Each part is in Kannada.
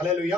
ಹಲೇಲುಯ್ಯ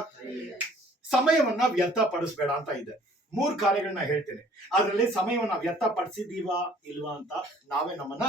ಸಮಯವನ್ನ ವ್ಯರ್ಥ ಪಡಿಸ್ಬೇಡ ಅಂತ ಇದೆ. ಮೂರ್ ಕಾರ್ಯಗಳನ್ನ ಹೇಳ್ತೇನೆ. ಅದರಲ್ಲಿ ಸಮಯವನ್ನ ವ್ಯರ್ಥಪಡಿಸಿದೀವಾ ಇಲ್ವಾ ಅಂತ ನಾವೇ ನಮ್ಮನ್ನ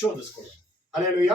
ಶೋಧಿಸ್ಕೊಳ್ಳೋಣ ಅಲೆಲುಯ್ಯ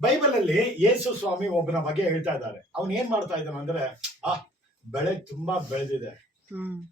ಬೈಬಲ್ ಅಲ್ಲಿ ಯೇಸು ಸ್ವಾಮಿ ಒಬ್ಬನ ಬಗ್ಗೆ ಹೇಳ್ತಾ ಇದ್ದಾರೆ. ಅವನ್ ಏನ್ ಮಾಡ್ತಾ ಇದ್ದಾನೆ ಅಂದ್ರೆ ಆ ಬೆಳೆ ತುಂಬಾ ಬೆಳೆದಿದೆ.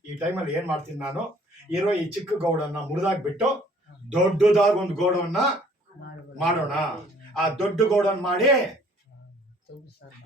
ಈ ಟೈಮಲ್ಲಿ ಏನ್ ಮಾಡ್ತೀನಿ ನಾನು? ಇರೋ ಈ ಚಿಕ್ಕ ಗೌಡನ್ನ ಮುರಿದಾಕ್ಬಿಟ್ಟು ದೊಡ್ಡದಾಗಿ ಒಂದು ಗೌಡವನ್ನ ಮಾಡೋಣ. ಆ ದೊಡ್ಡ ಗೌಡನ್ ಮಾಡಿ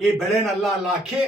ಈ ಬೆಳೆನಲ್ಲ ಅಲ್ಲ ಹಾಕಿ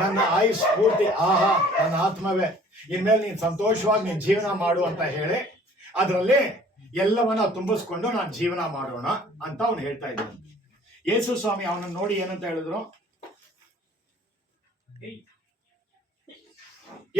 ನನ್ನ ಆಯುಷ್ ಪೂರ್ತಿ ಆಹಾ, ನನ್ನ ಆತ್ಮವೇ. ಇನ್ಮೇಲೆ ನೀನ್ ಸಂತೋಷವಾಗಿ ನೀನ್ ಜೀವನ ಮಾಡು ಅಂತ ಹೇಳಿ, ಅದರಲ್ಲಿ ಎಲ್ಲವನ್ನ ತುಂಬಿಸ್ಕೊಂಡು ನಾನು ಜೀವನ ಮಾಡೋಣ ಅಂತ ಅವನು ಹೇಳ್ತಾ ಇದ್ದ ಯೇಸು ಸ್ವಾಮಿ ಅವನನ್ನ ನೋಡಿ ಏನಂತ ಹೇಳಿದ್ರು?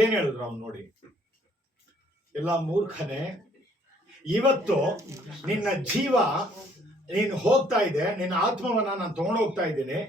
ಏನ್ ಹೇಳಿದ್ರು ಅವ್ನು ನೋಡಿ? ಎಲ್ಲ ಮೂರ್ಖನೆ, ಇವತ್ತು ನಿನ್ನ ಜೀವ ನೀನ್ ಹೋಗ್ತಾ ಇದೆ ನಿನ್ನ ಆತ್ಮವನ್ನ ನಾನು ತಗೊಂಡು ಹೋಗ್ತಾ ಇದ್ದೀನಿ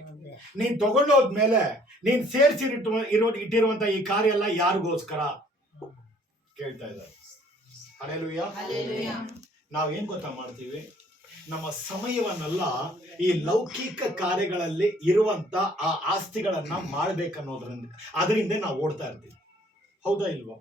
ನೀನ್ ತಗೊಂಡು ಹೋದ್ಮೇಲೆ ನೀನ್ ಸೇರಿಸಿ ಇರೋ ಇಟ್ಟಿರುವಂತ ಈ ಕಾರ್ಯ ಎಲ್ಲ ಯಾರಿಗೋಸ್ಕರ? ಕೇಳ್ತಾ ಇದ್ದಾರೆ. ಅಲ್ಲೆಲುಯ್ಯ ನಾವ್ ಏನ್ ಗೊತ್ತಾ ಮಾಡ್ತೀವಿ? ನಮ್ಮ ಸಮಯವನ್ನೆಲ್ಲ ಈ ಲೌಕಿಕ ಕಾರ್ಯಗಳಲ್ಲಿ ಇರುವಂತ ಆ ಆಸ್ತಿಗಳನ್ನ ಮಾಡ್ಬೇಕನ್ನೋದ್ರಿಂದ ಅದರಿಂದ ನಾವು ಓಡ್ತಾ ಇರ್ತೀವಿ. ಹೌದಾ ಇಲ್ವಾ?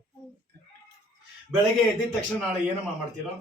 ಬೆಳಗ್ಗೆ ಎದ್ದಿದ ತಕ್ಷಣ ನಾಳೆ ಏನಮ್ಮ ಮಾಡ್ತೀರಾ?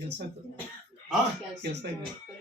ಕೆಲಸ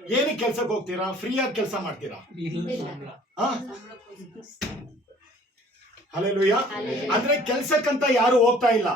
ಏನಕ್ಕೆ ಕೆಲ್ಸಕ್ಕೆ ಹೋಗ್ತೀರಾ? ಫ್ರೀಯಾಗಿ ಕೆಲಸ ಮಾಡ್ತೀರಾ? ಹಲೇಲುಯ್ಯ ಅಂದ್ರೆ ಕೆಲ್ಸಕ್ಕಂತ ಯಾರು ಹೋಗ್ತಾ ಇಲ್ಲ.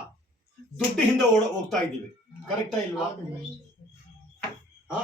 ದುಡ್ಡು ಹಿಂದೆ ಓಡ ಹೋಗ್ತಾ ಇದ್ದೀವಿ. ಕರೆಕ್ಟಾ ಇಲ್ವಾ? ಆ?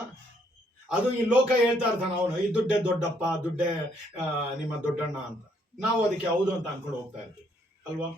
ಅದು ಈ ಲೋಕ ಹೇಳ್ತಾ ಇರ್ತಾನೆ ಅವನು ಈ ದುಡ್ಡೇ ದೊಡ್ಡಪ್ಪ ದುಡ್ಡೇ ನಿಮ್ಮ ದೊಡ್ಡಣ್ಣ ಅಂತ. ನಾವು ಅದಕ್ಕೆ ಹೌದು ಅಂತ ಅನ್ಕೊಂಡು ಹೋಗ್ತಾ ಇರ್ತೀವಿ. ಅಲ್ವಾ?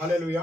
ಅಲ್ಲೆಲುಯ್ಯ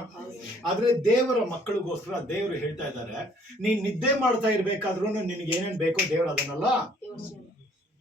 ಆದ್ರೆ ದೇವರ ಮಕ್ಕಳಿಗೋಸ್ಕರ ದೇವರು ಹೇಳ್ತಾ ಇದ್ದಾರೆ ನೀನ್ ನಿದ್ದೆ ಮಾಡ್ತಾ ಇರ್ಬೇಕಾದ್ರೂ ನಿನಗೆ ಏನೇನ್ ಬೇಕೋ ದೇವರು ಅದನ್ನೆಲ್ಲ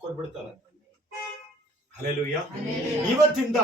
ಕೊಟ್ಬಿಡ್ತಾರೆ. ಅಲ್ಲೆಲುಯ್ಯ ಇವತ್ತಿಂದ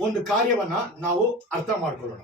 ಒಂದು ಕಾರ್ಯವನ್ನ ನಾವು ಅರ್ಥ ಮಾಡ್ಕೊಳ್ಳೋಣ.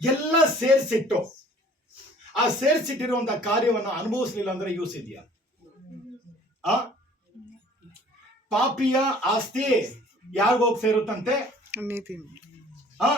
ಎಲ್ಲ ಸೇರ್ಸಿಟ್ಟು ಆ ಸೇರ್ಸಿಟ್ಟಿರುವಂತ ಕಾರ್ಯವನ್ನ ಅನುಭವಿಸ್ಲಿಲ್ಲ ಅಂದ್ರೆ ಯೂಸ್ ಇದೆಯಾ? ಆ? ಪಾಪಿಯ ಆಸ್ತಿ ಯಾರಿಗೋಗಿ ಸೇರುತ್ತಂತೆ? ಹ ಆ?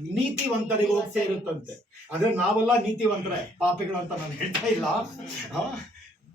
ನೀತಿವಂತರಿಗೆ ಹೋಗ್ತಾ ಇರುತ್ತಂತೆ. ಅಂದ್ರೆ ನಾವೆಲ್ಲ ನೀತಿವಂತರೇ. ಅಂತ ನಾನು ಹೇಳ್ತಾ ಇಲ್ಲ.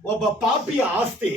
ಒಬ್ಬ ಪಾಪಿಯ ಆಸ್ತಿ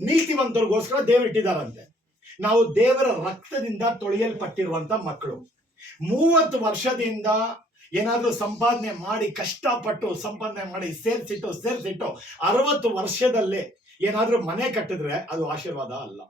ನೀತಿವಂತರಿಗೋಸ್ಕರ ದೇವರು ಇಟ್ಟಿದಾರಂತೆ ನಾವು ದೇವರ ರಕ್ತದಿಂದ ತೊಳೆಯಲ್ಪಟ್ಟಿರುವಂತ ಮಕ್ಕಳು. ಮೂವತ್ತು ವರ್ಷದಿಂದ ಏನಾದ್ರೂ ಸಂಪಾದನೆ ಮಾಡಿ ಕಷ್ಟಪಟ್ಟು ಸಂಪಾದನೆ ಮಾಡಿ ಸೇರ್ಸಿಟ್ಟು ಸೇರ್ಸಿಟ್ಟು ಅರವತ್ತು ವರ್ಷದಲ್ಲೇ ಏನಾದ್ರೂ ಮನೆ ಕಟ್ಟಿದ್ರೆ ಅದು ಆಶೀರ್ವಾದ ಅಲ್ಲ.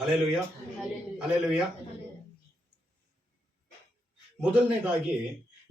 ಅಲೆಲುಯ್ಯ ಹಲೇಲುಯ್ಯ ಮೊದಲನೇದಾಗಿ,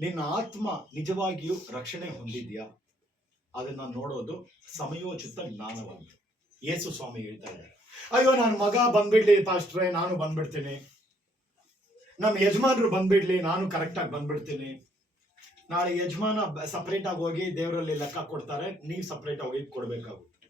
ನಿನ್ನ ಆತ್ಮ ನಿಜವಾಗಿಯೂ ರಕ್ಷಣೆ ಹೊಂದಿದ್ಯಾ? ಅದನ್ನ ನೋಡೋದು ಸಮಯೋಚಿತ ಜ್ಞಾನವಾಗಿದೆ. ಯೇಸು ಸ್ವಾಮಿ ಹೇಳ್ತಾ ಇದ್ದಾರೆ. ಅಯ್ಯೋ ನನ್ನ ಮಗ ಬಂದ್ಬಿಡ್ಲಿ ಪಾಸ್ಟ್ರೆ, ನಾನು ಬಂದ್ಬಿಡ್ತೀನಿ. ನಮ್ಮ ಯಜಮಾನರು ಬಂದ್ಬಿಡ್ಲಿ, ನಾನು ಕರೆಕ್ಟಾಗಿ ಬಂದ್ಬಿಡ್ತೀನಿ. ನಾಳೆ ಯಜಮಾನ ಸಪ್ರೇಟ್ ಆಗಿ ಹೋಗಿ ದೇವರಲ್ಲಿ ಲೆಕ್ಕ ಕೊಡ್ತಾರೆ, ನೀವು ಸಪ್ರೇಟ್ ಆಗಿ ಕೊಡ್ಬೇಕಾಗುತ್ತೆ.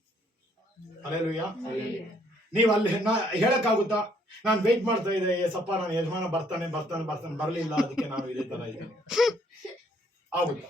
ಅಲ್ಲೇಲುಯ್ಯ ನೀವ್ ಅಲ್ಲಿ ನಾ ಹೇಳಕ್ಕಾಗುತ್ತಾ? ನಾನು ವೇಟ್ ಮಾಡ್ತಾ ಇದ್ದೆ ಸಪ್ಪ, ನಾನು ಯಜಮಾನ ಬರ್ತಾನೆ ಬರ್ತಾನೆ ಬರ್ತಾನೆ, ಬರ್ಲಿಲ್ಲ, ಅದಕ್ಕೆ ನಾನು ಇದೇ ತರ ಇದ್ದೀನಿ. ಆಗುತ್ತಾ?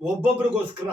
ಒಬ್ಬೊಬ್ರಿಗೋಸ್ಕರ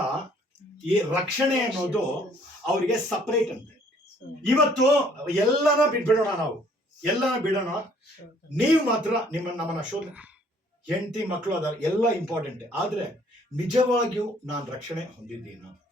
ಈ ರಕ್ಷಣೆ ಅನ್ನೋದು ಅವರಿಗೆ ಸಪ್ರೇಟ್ ಅಂತೆ. ಇವತ್ತು ಎಲ್ಲನ ಬಿಟ್ಬಿಡೋಣ ನಾವು. ಎಲ್ಲನ ಬಿಡೋಣ. ನೀವು ಮಾತ್ರ ನಿಮ್ಮ ನಮ್ಮನ್ನ ಶೋಧ ಹೆಂಡತಿ ಮಕ್ಕಳು ಅದ, ಎಲ್ಲ ಇಂಪಾರ್ಟೆಂಟ್ ಆದ್ರೆ ನಿಜವಾಗಿಯೂ ನಾನು ರಕ್ಷಣೆ ಹೊಂದಿದ್ದೀನಿ. ಅಲ್ಲೆಲುಯ್ಯ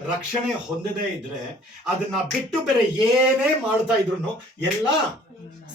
ರಕ್ಷಣೆ ಹೊಂದದೇ ಇದ್ರೆ ಅದನ್ನ ಬಿಟ್ಟು ಬೇರೆ ಏನೇ ಮಾಡ್ತಾ ಇದ್ರು ಎಲ್ಲ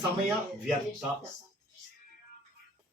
ಸಮಯ ವ್ಯರ್ಥ.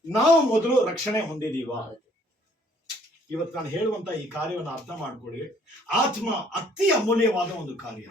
ನಾವು ಮೊದಲು ರಕ್ಷಣೆ ಹೊಂದಿದೀವ. ಇವತ್ತು ನಾನು ಹೇಳುವಂತ ಈ ಕಾರ್ಯವನ್ನು ಅರ್ಥ ಮಾಡ್ಕೊಳ್ಳಿ. ಆತ್ಮ ಅತಿ ಅಮೂಲ್ಯವಾದ ಒಂದು ಕಾರ್ಯ.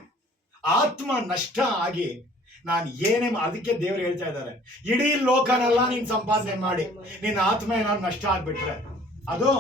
ಆತ್ಮ ನಷ್ಟ ಆಗಿ ನಾನು ಏನೇ ಅದಕ್ಕೆ ದೇವರು ಹೇಳ್ತಾ ಇದ್ದಾರೆ. ಇಡೀ ಲೋಕನೆಲ್ಲ ನೀನ್ ಸಂಪಾದನೆ ಮಾಡಿ. ನಿನ್ನ ಆತ್ಮ ಏನಾದ್ರು ನಷ್ಟ ಆಗ್ಬಿಟ್ರೆ ಅದು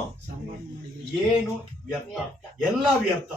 ಏನು ವ್ಯರ್ಥ. ಎಲ್ಲ ವ್ಯರ್ಥ.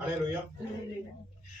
ಅಲ್ಲೇಲುಯ್ಯ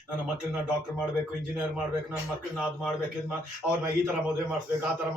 ನನ್ನ ಮಕ್ಕಳನ್ನ ಡಾಕ್ಟರ್ ಮಾಡ್ಬೇಕು ಇಂಜಿನಿಯರ್ ಮಾಡ್ಬೇಕು ನನ್ನ ಮಕ್ಕಳನ್ನ ಅದ್ ಮಾಡ್ಬೇಕು ಇದ್ ಅವ್ರನ್ನ ಈ ತರ ಮದುವೆ ಮಾಡಿಸ್ಬೇಕು ಆ ತರ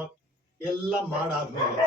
ಎಲ್ಲ ಮಾಡಾದ್ಮೇಲೆ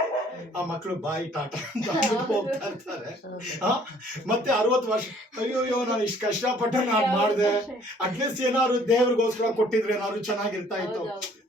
ಆ ಮಕ್ಕಳು ಬಾಯಿ ಟಾಟ ಅಂತ ಅಂದ್ಬಿಟ್ಟು ಹೋಗ್ತಾ ಇರ್ತಾರೆ. ಮತ್ತೆ ಅರವತ್ತು ವರ್ಷ ಅಯ್ಯೋ ಅಯ್ಯೋ ನಾನು ಇಷ್ಟು ಕಷ್ಟಪಟ್ಟು ನಾನು ಮಾಡಿದೆ. ಅಟ್ಲೀಸ್ಟ್ ಏನಾದ್ರು ದೇವ್ರಿಗೋಸ್ಕರ ಕೊಟ್ಟಿದ್ರೆ ಏನಾದ್ರು ಚೆನ್ನಾಗಿರ್ತಾ ಇತ್ತು.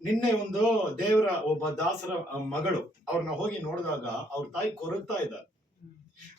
ನಿನ್ನೆ ಒಂದು ದೇವರ ಒಬ್ಬ ದಾಸರ ಮಗಳು ಅವ್ರನ್ನ ಹೋಗಿ ನೋಡಿದಾಗ ಅವ್ರ ತಾಯಿ ಕೊರತಾ ಇದ್ದಾರೆ.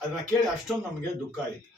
ಅದನ್ನ ಕೇಳಿ ಅಷ್ಟೊಂದು ನಮ್ಗೆ ದುಃಖ ಆಯ್ತು.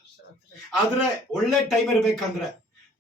ಆದ್ರೆ ಒಳ್ಳೆ ಟೈಮ್ ಇರ್ಬೇಕಂದ್ರೆ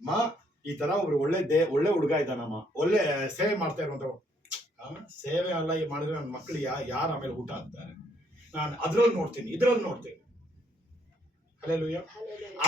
ಮಾ ಈ ತರ ಒಬ್ರು ಒಳ್ಳೆ ದೇ ಒಳ್ಳೆ ಹುಡುಗ ಇದ್ದಾನಮ್ಮ ಒಳ್ಳೆ ಸೇವೆ ಮಾಡ್ತಾ ಇರುವಂತ ಸೇವೆ ಅಲ್ಲ ಈ ಮಾಡಿದ್ರೆ ನನ್ನ ಮಕ್ಳು ಯಾ ಯಾರ ಆಮೇಲೆ ಊಟ ಆಗ್ತಾರೆ ನಾನು ಅದ್ರಲ್ಲಿ ನೋಡ್ತೀನಿ ಇದ್ರಲ್ಲಿ ನೋಡ್ತೀನಿ. ಅಲೆಲುಯ್ಯ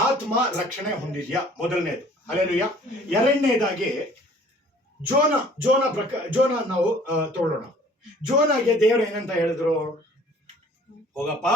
ಆತ್ಮ ರಕ್ಷಣೆ ಹೊಂದಿದ್ಯಾ? ಮೊದಲನೇದು. ಅಲೆಲುಯ್ಯ ಎರಡನೇದಾಗಿ ಜೋನ ಜೋನ ಪ್ರಕ ಜೋನ ನಾವು ತಗೊಳ್ಳೋಣ ಜೋನಾಗೆ ದೇವರು ಏನಂತ ಹೇಳಿದ್ರು? ಹೋಗಪ್ಪ.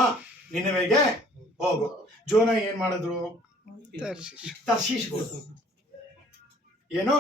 ನಿನ್ನವೆಗೆ ಹೋಗು. ಜೋನ ಏನ್ ಮಾಡಿದ್ರು? ತರ್ಶೀಶ್ ಏನು?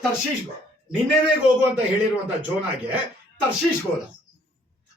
ತರ್ಶೀಶ್ ನಿನ್ನೆವೇಗೆ ಹೋಗು ಅಂತ ಹೇಳಿರುವಂತ ಜೋನಾಗೆ ತರ್ಶೀಶ್ ಹೋದ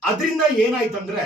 ಅದರಿಂದ ಏನಾಯ್ತಂದ್ರೆ,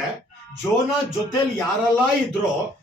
ಜೋನ ಜೊತೆಲಿ ಯಾರೆಲ್ಲ ಇದ್ರೋ,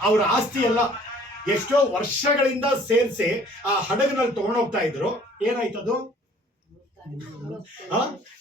ಅವ್ರ ಆಸ್ತಿ ಎಲ್ಲ ಎಷ್ಟೋ ವರ್ಷಗಳಿಂದ ಸೇರಿಸಿ ಆ ಹಡಗಿನಲ್ಲಿ ತಗೊಂಡೋಗ್ತಾ ಇದ್ರು. ಏನಾಯ್ತದು?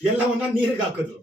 ಎಲ್ಲವನ್ನ ನೀರಿಗೆ ಹಾಕಿದ್ರು.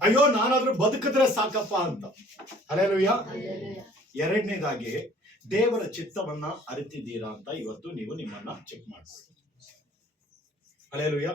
ಅಯ್ಯೋ ನಾನಾದ್ರೂ ಬದುಕಿದ್ರೆ ಸಾಕಪ್ಪ ಅಂತ. ಅಲ್ಲೇಲುಯ್ಯ ಎರಡನೇದಾಗಿ ದೇವರ ಚಿತ್ತವನ್ನ ಅರಿತಿದ್ದೀರಾ ಅಂತ ಇವತ್ತು ನೀವು ನಿಮ್ಮನ್ನ ಚೆಕ್ ಮಾಡ್ಕೊಳ್ಳಿ ಅಲ್ಲೇಲುಯ್ಯ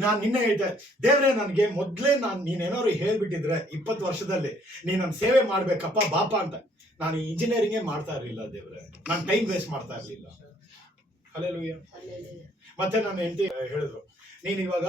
ನಾನು ನಿನ್ನೆ ಹೇಳ್ತೆ ದೇವ್ರೆ ನನಗೆ ಮೊದ್ಲೇ ನಾನು ನೀನೇನಾದ್ರು ಹೇಳ್ಬಿಟ್ಟಿದ್ರೆ ಇಪ್ಪತ್ತು ವರ್ಷದಲ್ಲಿ ನೀನ್ ನನ್ನ ಸೇವೆ ಮಾಡ್ಬೇಕಪ್ಪ ಬಾಪ ಅಂತ. ನಾನು ಇಂಜಿನಿಯರಿಂಗೇ ಮಾಡ್ತಾ ಇರ್ಲಿಲ್ಲ ದೇವ್ರೆ. ನಾನು ಟೈಮ್ ವೇಸ್ಟ್ ಮಾಡ್ತಾ ಇರ್ಲಿಲ್ಲ. ಅಲ್ಲೇಲುಯ್ಯ ಮತ್ತೆ ನಾನು ಹೆಂಡತಿ ಹೇಳಿದ್ರು ನೀನ್ ಇವಾಗ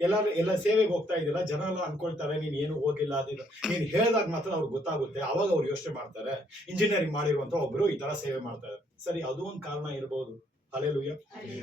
ಎಲ್ಲ ಎಲ್ಲ ಸೇವೆಗೆ ಹೋಗ್ತಾ ಇದ್ದೀರಾ ಜನ ಎಲ್ಲ ಅನ್ಕೊಳ್ತಾರೆ ನೀನು ಏನು ಹೋಗಿಲ್ಲ ಅದಿಲ್ಲ ನೀನ್ ಹೇಳ್ದಾಗ ಮಾತ್ರ ಅವ್ರಿಗೆ ಗೊತ್ತಾಗುತ್ತೆ. ಅವಾಗ ಅವ್ರು ಯೋಚನೆ ಮಾಡ್ತಾರೆ. ಇಂಜಿನಿಯರಿಂಗ್ ಮಾಡಿರುವಂತ ಒಬ್ರು ಈ ತರ ಸೇವೆ ಮಾಡ್ತಾರೆ ಸರಿ ಅದು ಒಂದು ಕಾರಣ ಇರಬಹುದು ಅಲೆಲುಯ್ಯ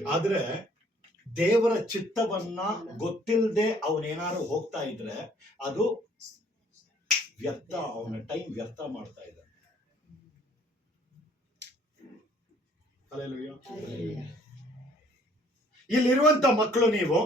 ಆದ್ರೆ ದೇವರ ಚಿತ್ತವನ್ನ ಗೊತ್ತಿಲ್ಲದೆ ಅವನೇನಾದ್ರು ಹೋಗ್ತಾ ಇದ್ರೆ ಅದು ವ್ಯರ್ಥ ಅವನ ಟೈಮ್ ವ್ಯರ್ಥ ಮಾಡ್ತಾ ಇದ್ದಾರೆ ಅಲೆಲುಯ್ಯ ಇಲ್ಲಿರುವಂತ ಮಕ್ಕಳು ನೀವು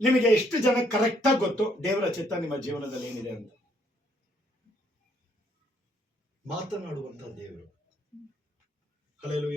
ನಿಮಗೆ ಎಷ್ಟು ಜನ ಕರೆಕ್ಟ್ ಆಗಿ ಗೊತ್ತು? ದೇವರ ಚಿತ್ತ ನಿಮ್ಮ ಜೀವನದಲ್ಲಿ ಏನಿದೆ ಅಂತ. ಮಾತನಾಡುವಂತ ದೇವರು. ಕಲೆಯಲು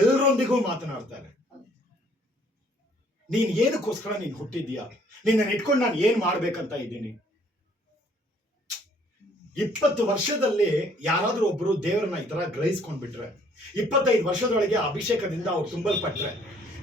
ಎಲ್ಲರೊಂದಿಗೂ ಮಾತನಾಡ್ತಾರೆ. ನೀನ್ ಏನಕ್ಕೋಸ್ಕರ ನೀನ್ ಹುಟ್ಟಿದ್ಯಾ ನಿನ್ನ ಇಟ್ಕೊಂಡು ನಾನು ಏನ್ ಮಾಡ್ಬೇಕಂತ ಇದ್ದೀನಿ? ಇಪ್ಪತ್ತು ವರ್ಷದಲ್ಲಿ ಯಾರಾದ್ರೂ ಒಬ್ರು ದೇವರನ್ನ ಈ ತರ ಗ್ರಹಿಸ್ಕೊಂಡ್ಬಿಟ್ರೆ ಇಪ್ಪತ್ತೈದು ವರ್ಷದೊಳಗೆ ಅಭಿಷೇಕದಿಂದ ಅವ್ರು ತುಂಬಲ್ಪಟ್ರೆ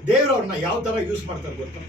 ದೇವರು ಅವ್ರನ್ನ ಯಾವ ತರ ಯೂಸ್ ಮಾಡ್ತಾರೆ ಗೊತ್ತಾ?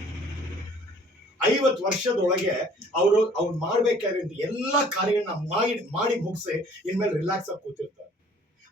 ಐವತ್ತು ವರ್ಷದೊಳಗೆ ಅವರು ಅವ್ರು ಮಾಡ್ಬೇಕಾಗಿರೋ ಎಲ್ಲ ಕಾರ್ಯಗಳನ್ನ ಮಾಡಿ ಮಾಡಿ ಮುಗಿಸಿ ಇನ್ಮೇಲೆ ರಿಲ್ಯಾಕ್ಸ್ ಆಗಿ ಕೂತಿರ್ತಾರೆ.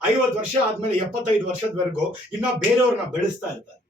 ಐವತ್ತು ವರ್ಷ ಆದ್ಮೇಲೆ ಎಪ್ಪತ್ತೈದು ವರ್ಷದವರೆಗೂ ಇನ್ನ ಬೇರೆಯವ್ರನ್ನ ಬೆಳೆಸ್ತಾ ಇರ್ತಾರೆ.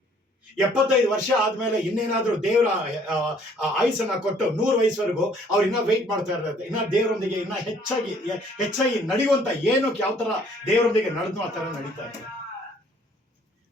ಎಪ್ಪತ್ತೈದು ವರ್ಷ ಆದ್ಮೇಲೆ ಇನ್ನೇನಾದ್ರೂ ದೇವರ ಆ, ಆ, ಕೊಟ್ಟು ನೂರು ವಯಸ್ಸುವರೆಗೂ ಅವ್ರು ಇನ್ನ ವೆಯ್ಟ್ ಮಾಡ್ತಾ ಇರ್ತಾರೆ. ಇನ್ನ ದೇವರೊಂದಿಗೆ ಇನ್ನ ಹೆಚ್ಚಾಗಿ ಹೆಚ್ಚಾಗಿ ನಡೆಯುವಂತ ಏನಕ್ಕೆ ಯಾವ ತರ ದೇವರೊಂದಿಗೆ ನಡೆದು ಆ ತರ ನಡೀತಾ ಇರ್ತಾರೆ.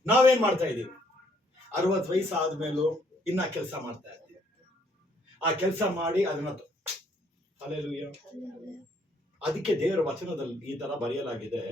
ನಾವೇನ್ ಮಾಡ್ತಾ ಇದೀವಿ? ಅರವತ್ತು ವಯಸ್ಸು ಆದ್ಮೇಲೂ ಇನ್ನ ಕೆಲಸ ಮಾಡ್ತಾ ಇರ್ತೀವಿ ಆ ಕೆಲಸ ಮಾಡಿ ಅದನ್ನ ಅಲೆಲುಯ್ಯ ಅದಕ್ಕೆ ದೇವರ ವಚನದಲ್ಲಿ ಈ ತರ ಬರೆಯಲಾಗಿದೆ.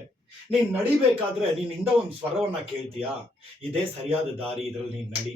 ನೀನ್ ನಡಿಬೇಕಾದ್ರೆ ನಿನ್ನಿಂದ ಒಂದು ಸ್ವರವನ್ನ ಕೇಳ್ತೀಯಾ? ಇದೇ ಸರಿಯಾದ ದಾರಿ ಇದ್ರಲ್ಲಿ ನೀನ್ ನಡಿ.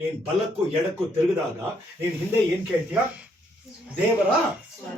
ನೀನ್ ಬಲಕ್ಕೂ ಎಡಕ್ಕೂ ತಿರುಗಿದಾಗ ನೀನ್ ಹಿಂದೆ ಏನ್ ಕೇಳ್ತೀಯ? ದೇವರ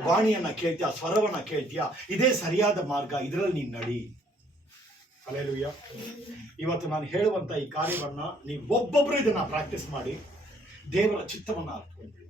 ವಾಣಿಯನ್ನ ಕೇಳ್ತೀಯ? ಸ್ವರವನ್ನ ಕೇಳ್ತೀಯ? ಇದೇ ಸರಿಯಾದ ಮಾರ್ಗ ಇದ್ರಲ್ಲಿ ನೀನ್ ನಡಿ. ಅಲೆಲುಯ್ಯ ಇವತ್ತು ನಾನು ಹೇಳುವಂತ ಈ ಕಾರ್ಯವನ್ನು ನೀವು ಒಬ್ಬೊಬ್ರು ಇದನ್ನ ಪ್ರಾಕ್ಟೀಸ್ ಮಾಡಿ ದೇವರ ಚಿತ್ತವನ್ನ ಅರ್ಥಕೊಂಡ್ಬಿಡಿ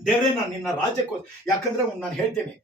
ದೇವರೇ, ನಾನು ನಿನ್ನ ರಾಜ್ಯಕ್ಕೆ, ಯಾಕಂದ್ರೆ ಒಂದು ನಾನು ಹೇಳ್ತೇನೆ.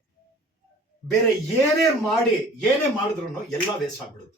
ಬೇರೆ ಏನೇ ಮಾಡಿ, ಏನೇ ಮಾಡಿದ್ರು ಎಲ್ಲ ವೇಸ್ಟ್ ಆಗ್ಬಿಡುತ್ತೆ.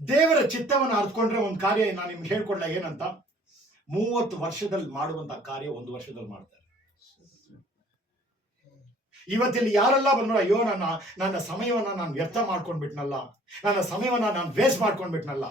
ದೇವರ ಚಿತ್ತವನ್ನ ಅರ್ಥಕೊಂಡ್ರೆ ಒಂದು ಕಾರ್ಯ ನಾನು ನಿಮ್ಗೆ ಹೇಳ್ಕೊಂಡ ಏನಂತ? ಮೂವತ್ತು ವರ್ಷದಲ್ಲಿ ಮಾಡುವಂತ ಕಾರ್ಯ ಒಂದು ವರ್ಷದಲ್ಲಿ ಮಾಡ್ತಾರೆ. ಇವತ್ತಿಲ್ಲಿ ಯಾರೆಲ್ಲ ಬಂದ್ರು, ಅಯ್ಯೋ, ನನ್ನ ನನ್ನ ಸಮಯವನ್ನ ನಾನು ವ್ಯರ್ಥ ಮಾಡ್ಕೊಂಡ್ಬಿಟ್ನಲ್ಲ. ನನ್ನ ಸಮಯವನ್ನ ನಾನು ವೇಸ್ಟ್ ಮಾಡ್ಕೊಂಡ್ಬಿಟ್ನಲ್ಲ.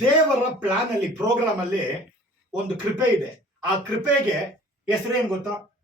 ದೇವರ ಪ್ಲಾನ್ ಅಲ್ಲಿ ಪ್ರೋಗ್ರಾಮ್ ಅಲ್ಲಿ ಒಂದು ಕೃಪೆ ಇದೆ. ಆ ಕೃಪೆಗೆ ಹೆಸರೇನ್ ಗೊತ್ತಾ?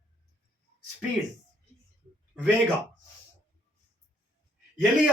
ಸ್ಪೀಡ್ ವೇಗ. ಎಲಿಯ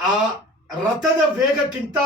ಆ ರಥದ ವೇಗಕ್ಕಿಂತ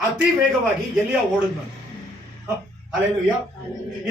ಅತಿ ವೇಗವಾಗಿ ಎಲಿಯ ಓಡಿದ್ನಂತೆ. ಅಲ್ಲೇಲುಯ್ಯ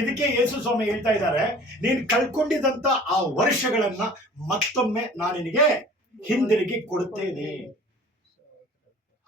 ಇದಕ್ಕೆ ಯೇಸು ಸ್ವಾಮಿ ಹೇಳ್ತಾ ಇದ್ದಾರೆ, ನೀನು ಕಳ್ಕೊಂಡಿದಂತ ಆ ವರ್ಷಗಳನ್ನ ಮತ್ತೊಮ್ಮೆ ನಾನು ನಿನಗೆ ಹಿಂದಿರುಗಿ ಕೊಡ್ತೇನೆ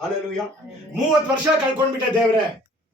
ಅಲೆಲುಯ್ಯ ಮೂವತ್ತು ವರ್ಷ ಕಳ್ಕೊಂಡ್ಬಿಟ್ಟೆ ದೇವ್ರೆ.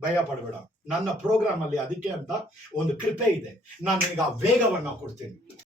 ಭಯ ಪಡಬೇಡ. ನನ್ನ ಪ್ರೋಗ್ರಾಮ್ ಅಲ್ಲಿ ಅದಕ್ಕೆ ಅಂತ ಒಂದು ಕೃಪೆ ಇದೆ. ನಾನು ಈಗ ಆ ವೇಗವನ್ನ ಕೊಡ್ತೇನೆ.